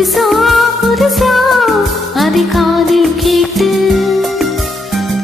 முழுசா முழுசா அதை காதில் கேட்டு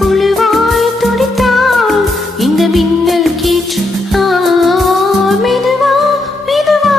புழுவாய் துடித்தாள் இந்த மின்னல் கீற்று மெதுவா மெதுவா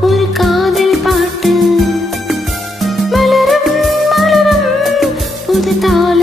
ஒரு காதல் பாட்டு மலரும் மலரும் புது தாள்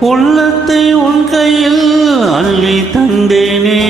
உள்ளத்தை உன் கையில் அள்ளி தந்தேனே.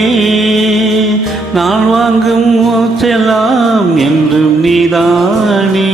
நான் வாங்கும் மூச்செல்லாம் என்றும் நீதானே.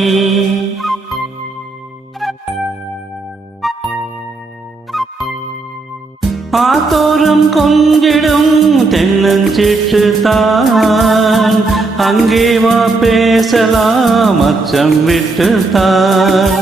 ஆத்தோரம் கொஞ்சிடும் தென்னஞ்சிட்டு தான். அங்கே வா பேசலாம் அச்சம் விட்டு தான்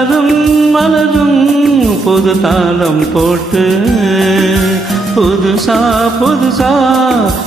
மலரும் மலரும் புது தாளம் போட்டு. புதுசா புதுசா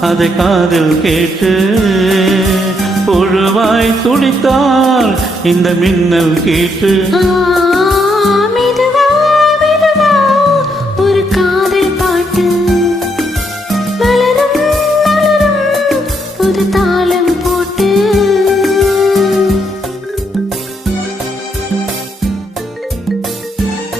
அதை காதில் கேட்டு. புழுவாய் துடித்தால் இந்த மின்னல் கேட்டு. தாளம்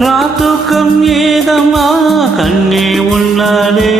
ராத்துக்கம் ஏதம்மா கண்ணே உன்னாலே?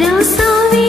ராசாவே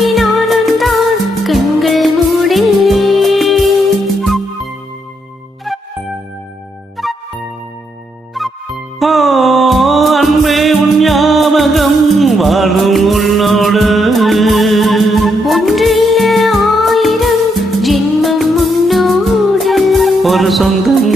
ஒரு சொந்தம்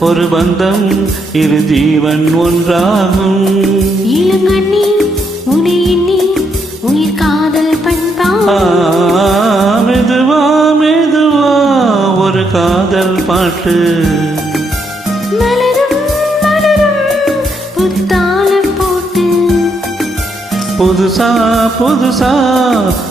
ஒரு பந்தம் இரு ஜீவன் ஒன்றாகும். இளங்கண்ணி உனை எண்ணி உயிர் காதல் பண்பா ஆ, மெதுவா மெதுவா ஒரு காதல் போட்டு. புதுசா புதுசா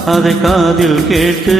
அதை காதில் கேட்டு.